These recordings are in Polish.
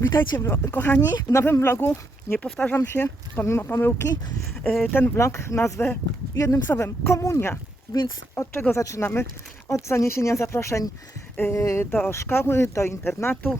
Witajcie kochani w nowym vlogu. Nie powtarzam się, pomimo pomyłki. E, Ten vlog nazwę jednym słowem komunia. Więc od czego zaczynamy? Od zaniesienia zaproszeń e, do szkoły, do internatu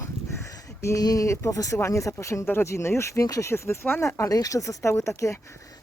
i po wysyłanie zaproszeń do rodziny. Już większość jest wysłane, ale jeszcze zostały takie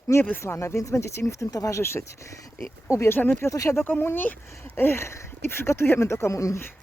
niewysłane, więc będziecie mi w tym towarzyszyć. I Ubierzemy Piotrusia do komunii e, i przygotujemy do komunii.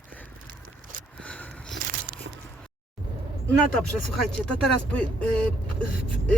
No dobrze, słuchajcie, to teraz y,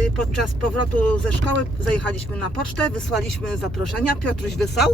y, podczas powrotu ze szkoły zajechaliśmy na pocztę, wysłaliśmy zaproszenia, Piotruś wysłał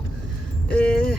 y,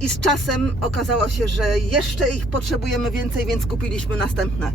i z czasem okazało się, że jeszcze ich potrzebujemy więcej, więc kupiliśmy następne.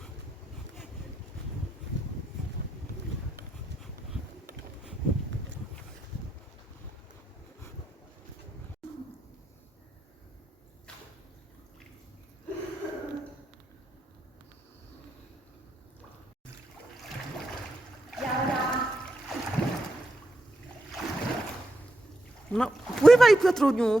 No, pływaj Piotruniu!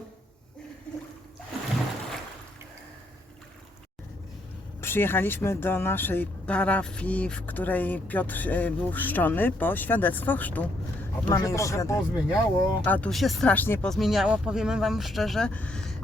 Przyjechaliśmy do naszej parafii, w której Piotr e, był chrzczony po świadectwo chrztu. A to Mamy się już trochę świadectwo. pozmieniało. A tu się strasznie pozmieniało, powiemy Wam szczerze.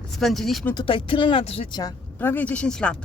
Spędziliśmy tutaj tyle lat życia, prawie 10 lat.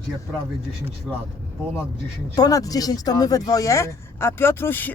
Gdzie prawie 10 lat. Ponad 10 Ponad lat 10 to my we dwoje, a Piotruś, yy,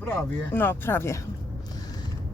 Prawie. no prawie.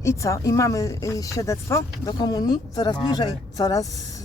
I co? I mamy y, świadectwo do komunii? Coraz Mamy. bliżej, coraz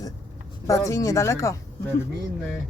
bardziej niedaleko. Terminy.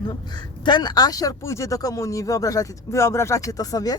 No. Ten asior pójdzie do komunii, wyobrażacie, wyobrażacie to sobie?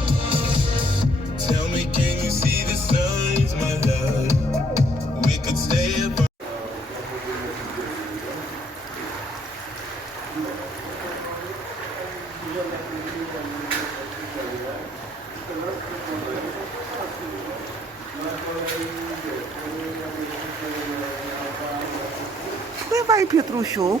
Pływaj, Piotrusiu.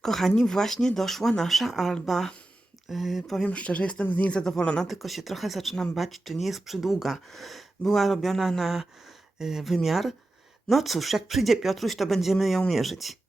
Kochani, właśnie doszła nasza Alba. Yy, powiem szczerze, jestem z niej zadowolona, tylko się trochę zaczynam bać, czy nie jest przydługa. Była robiona na yy, wymiar. No cóż, jak przyjdzie Piotruś, to będziemy ją mierzyć.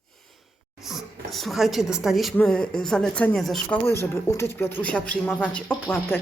Słuchajcie, dostaliśmy y, zalecenie ze szkoły, żeby uczyć Piotrusia przyjmować opłatek.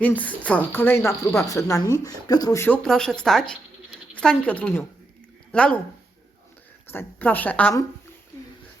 Więc co, kolejna próba przed nami. Piotrusiu, proszę wstać. Wstań, Piotruniu. Lalu, wstań. Proszę, Am.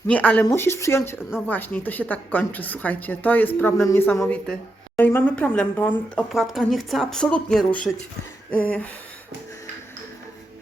Nie, ale musisz przyjąć. No właśnie, to się tak kończy, słuchajcie. To jest problem niesamowity. No i mamy problem, bo on opłatka nie chce absolutnie ruszyć. Yy,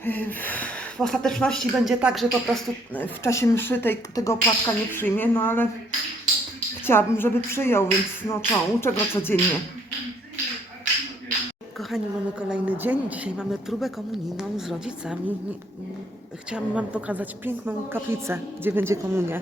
yy, w ostateczności będzie tak, że po prostu w czasie mszy tej, tego opłatka nie przyjmie, no ale chciałabym, żeby przyjął, więc no co, uczę go codziennie. Kochani, mamy kolejny dzień. Dzisiaj mamy próbę komunijną z rodzicami. Chciałam Wam pokazać piękną kaplicę, gdzie będzie komunia.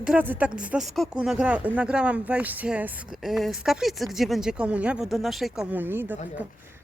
Drodzy, tak z doskoku nagra, nagrałam wejście z, y, z kaplicy, gdzie będzie komunia, bo do naszej komunii, do ko,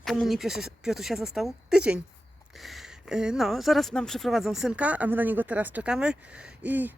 komunii Piotrusia, Piotrusia został tydzień. Y, No, zaraz nam przyprowadzą synka, a my na niego teraz czekamy i,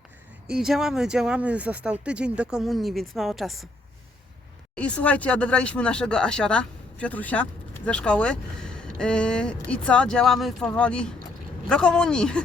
i działamy, działamy. Został tydzień do komunii, więc mało czasu. I słuchajcie, odebraliśmy naszego Asiora, Piotrusia, ze szkoły. Yy, I co? Działamy powoli do komunii.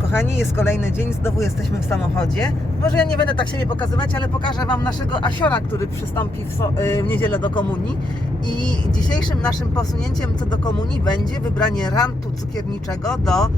Kochani, jest kolejny dzień, znowu jesteśmy w samochodzie. Może ja nie będę tak siebie pokazywać, ale pokażę Wam naszego Asiora, który przystąpi w, so, yy, w niedzielę do komunii. I dzisiejszym naszym posunięciem co do komunii będzie wybranie rantu cukierniczego do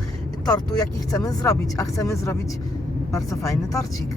tortu, jaki chcemy zrobić. A chcemy zrobić bardzo fajny torcik.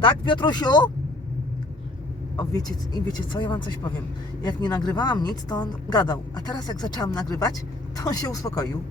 Tak, Piotrusiu? O, wiecie, I wiecie co, ja wam coś powiem. Jak nie nagrywałam nic, to on gadał. A teraz jak zaczęłam nagrywać, to on się uspokoił.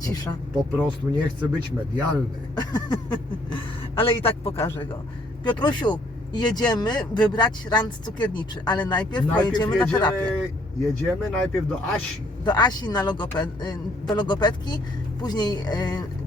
Cisza. Po prostu nie chcę być medialny. Ale i tak pokażę go. Piotrusiu, jedziemy wybrać rant cukierniczy, ale najpierw, pojedziemy na terapię. jedziemy najpierw do Asi. Do Asi na logoped, y, do logopedki, później e,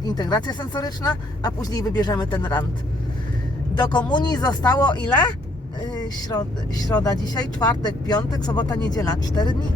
integracja sensoryczna, a później wybierzemy ten rand. Do komunii zostało ile? Środ, środa dzisiaj, czwartek, piątek, sobota, niedziela. Cztery dni.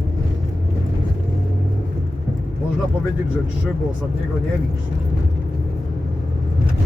Można powiedzieć, że trzy, bo ostatniego nie licz.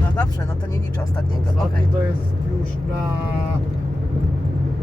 No dobrze, no to nie liczę ostatniego. Ostatni okej. to jest już na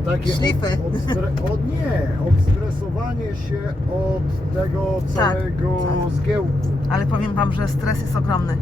takie Szlify. Od, odstre, od, nie, odstresowanie się od tego Tak, całego tak. zgiełku. Ale powiem Wam, że stres jest ogromny,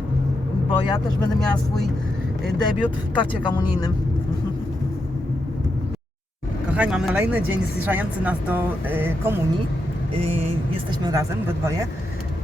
bo ja też będę miała swój y, debiut w torcie komunijnym. Kochani, mamy kolejny dzień zbliżający nas do y, komunii. Y, jesteśmy razem, we dwoje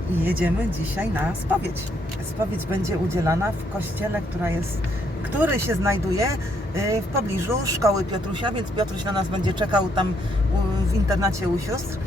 i jedziemy dzisiaj na spowiedź. Spowiedź będzie udzielana w kościele, która jest, który się znajduje y, w pobliżu szkoły Piotrusia, więc Piotruś na nas będzie czekał tam u, w internacie u sióstr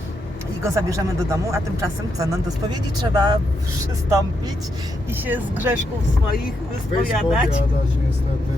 i go zabierzemy do domu, a tymczasem co, no do spowiedzi trzeba przystąpić i się z grzeszków swoich wyspowiadać. Wyspowiadać niestety.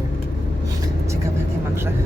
Ciekawe jakie ma grzechy.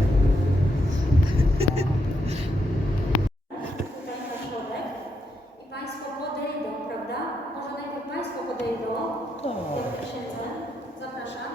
tutaj na środek i Państwo podejdą, prawda? Może najpierw Państwo podejdą. Jak siedzę. Zapraszam.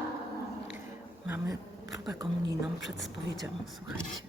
Mamy próbę komunijną przed spowiedzią, słuchajcie.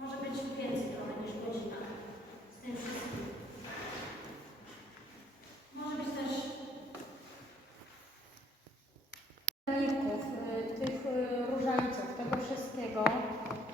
Może być więcej trochę niż godzina. Z tym wszystkim. Może być też Lików, y, tych różańców, tego wszystkiego.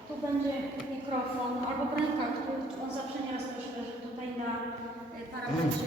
Tu będzie mikrofon albo ręka, który on zawsze nieraz leży tutaj na y, parapecie.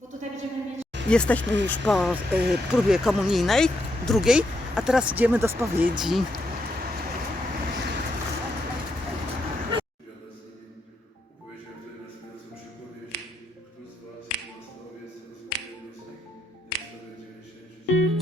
Bo tutaj będziemy mieć Jesteśmy już po y, próbie komunijnej, drugiej, a teraz idziemy do spowiedzi.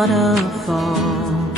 Waterfall.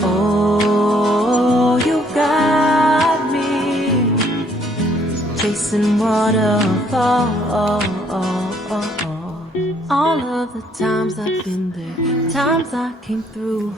Oh, you got me chasing waterfall. All of the times I've been there, times I came through.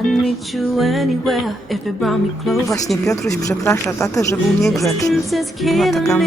I'd meet you anywhere if it brought me close. Właśnie Piotruś przeprasza tatę, że był niegrzeczny. Była taka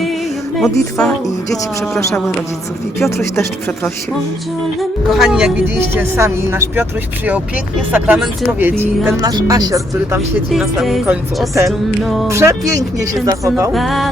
modlitwa i dzieci przepraszały rodziców. I Piotruś też przeprosił. Kochani, jak widzieliście sami, nasz Piotruś przyjął pięknie sakrament spowiedzi. Ten nasz Asior, który tam siedzi na samym końcu, o ten, przepięknie się zachował.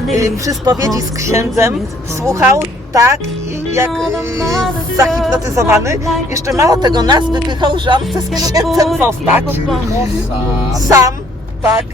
Y, Przy spowiedzi z księdzem słuchał tak, jak y, zahipnotyzowany. Jeszcze mało tego nas wypychał, że on chce z księdzem zostać. Sam, tak.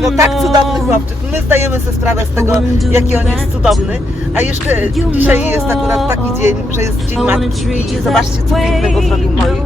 No tak cudowny chłopczyk. My zdajemy sobie sprawę z tego, jaki on jest cudowny. A jeszcze dzisiaj jest akurat taki dzień, że jest Dzień Matki i zobaczcie, co pięknego zrobił mojej,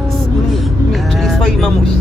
czyli swojej mamusi.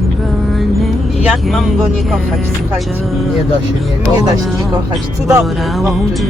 I jak mam go nie kochać, słuchajcie. Nie da się nie Nie kochać. da się nie kochać. Cudowny chłopczyk.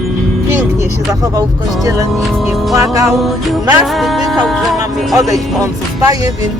Pięknie się zachował w kościele, nic nie płakał. Nas wypychał, że mamy odejść, bo on zostaje, więc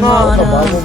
no,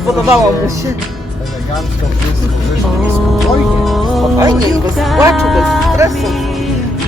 spodobało mu się. Elegancko wszystko wyszło spokojnie. Spokojnie, bez płaczu, bez stresu.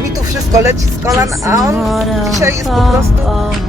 Mi tu wszystko leci z kolan, a on dzisiaj jest po prostu,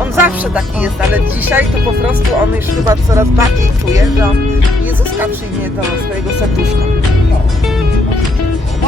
on zawsze taki jest, ale dzisiaj to po prostu on już chyba coraz bardziej czuje, że on Jezuska przyjmie do swojego serduszka.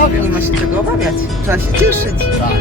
Obawiam Nie ma się czego obawiać, trzeba się cieszyć. Tak.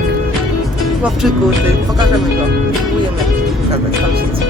Chłopczyku, ty, pokażemy go, spróbujemy pokazać, tam siedzi,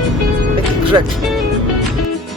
jaki grzeczny.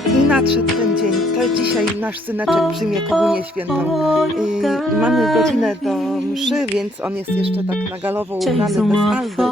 I nadszedł ten dzień że dzisiaj nasz syneczek przyjmie komunię świętą. I mamy godzinę do mszy, więc on jest jeszcze tak na galowo ubrany bez alby,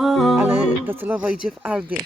ale docelowo idzie w albie.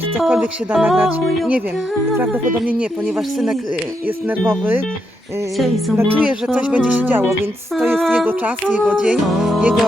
Czy cokolwiek się da nagrać? Nie wiem. Prawdopodobnie nie, ponieważ synek y, jest nerwowy. Y, czuję, że coś będzie się działo, więc to jest jego czas, jego dzień, jego,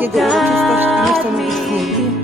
jego uroczystość i my chcemy być z nim.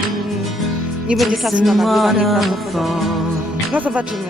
Nie będzie czasu na nagrywanie prawdopodobnie. No zobaczymy.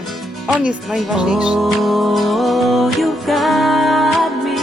On jest najważniejszy. Oh, you got me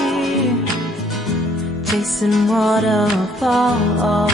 chasing waterfalls.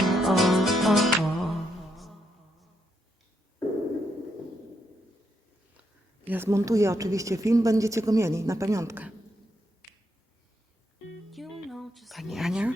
Zmontuję oczywiście film, będziecie go mieli na pamiątkę. Pani Ania?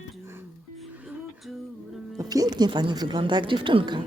No pięknie pani wygląda jak dziewczynka.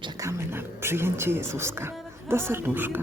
Czekamy na przyjęcie Jezuska do serduszka.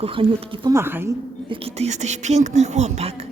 Kochaniutki, pomachaj. Jaki ty jesteś piękny chłopak.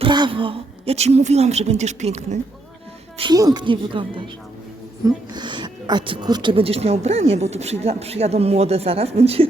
Brawo! Ja ci mówiłam, że będziesz piękny. Pięknie wyglądasz. Hmm? A ty kurczę będziesz miał ubranie, bo tu przyjadą młode zaraz, będzie.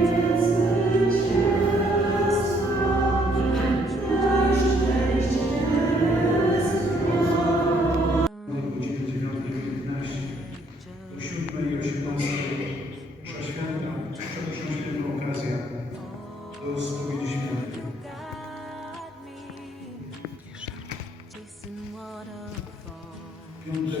Piątek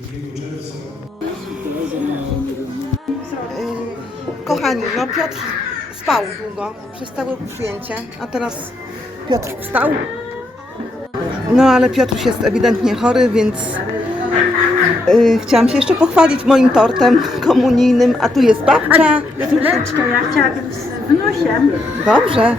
2 czerwca Kochani, no Piotr spał długo przez całe przyjęcie, a teraz Piotr wstał. No ale Piotruś jest ewidentnie chory, więc yy, chciałam się jeszcze pochwalić moim tortem komunijnym, a tu jest babcia. Chwileczkę, ja chciałabym z wnusiem. Dobrze.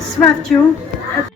Sławciu,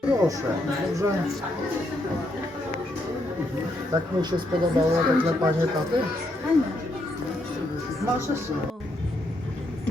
Proszę, dobrze. Tak mi się spodobało to klepanie taty?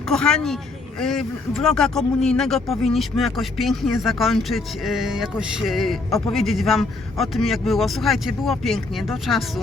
Kochani, y, vloga komunijnego powinniśmy jakoś pięknie zakończyć, y, jakoś y, opowiedzieć Wam o tym, jak było. Słuchajcie, było pięknie do czasu,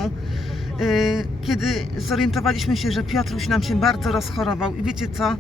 kiedy zorientowaliśmy się, że Piotruś nam się bardzo rozchorował. I wiecie co?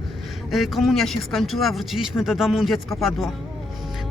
Komunia się skończyła, wróciliśmy do domu, dziecko padło.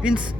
Więc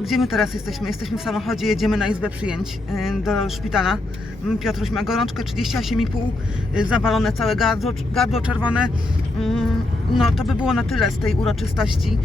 gdzie my teraz jesteśmy? Jesteśmy w samochodzie, jedziemy na izbę przyjęć y, do szpitala. Mm, Piotruś ma gorączkę 38,5, y, zawalone całe gardło, gardło czerwone. Mm, No to by było na tyle z tej uroczystości.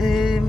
Y,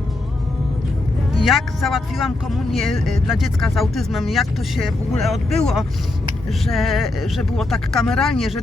jak załatwiłam komunię y, dla dziecka z autyzmem, jak to się w ogóle odbyło, że, że było tak kameralnie, że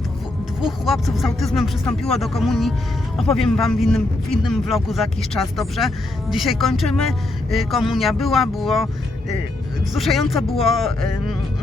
dwóch chłopców z autyzmem przystąpiło do komunii, opowiem Wam w innym, w innym vlogu za jakiś czas, dobrze? Dzisiaj kończymy, y, komunia była, było y, wzruszająco, było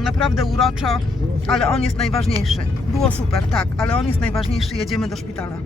naprawdę uroczo, ale on jest najważniejszy. Było super, tak, ale on jest najważniejszy, jedziemy do szpitala.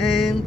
Y,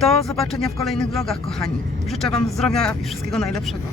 do zobaczenia w kolejnych vlogach, kochani. Życzę Wam zdrowia i wszystkiego najlepszego.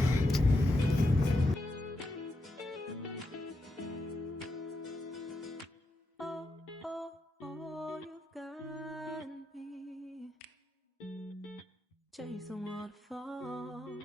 Chasing waterfalls.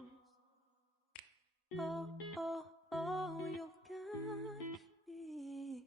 Oh, oh, oh, you've got me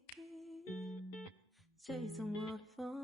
chasing waterfalls.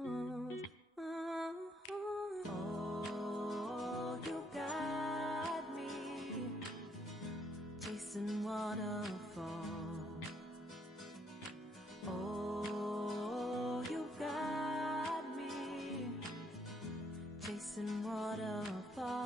Chasing waterfalls.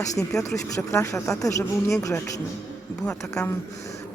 Właśnie Piotruś przeprasza tatę, że był niegrzeczny. Była taka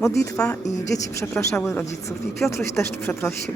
modlitwa i dzieci przepraszały rodziców i Piotruś też przeprosił.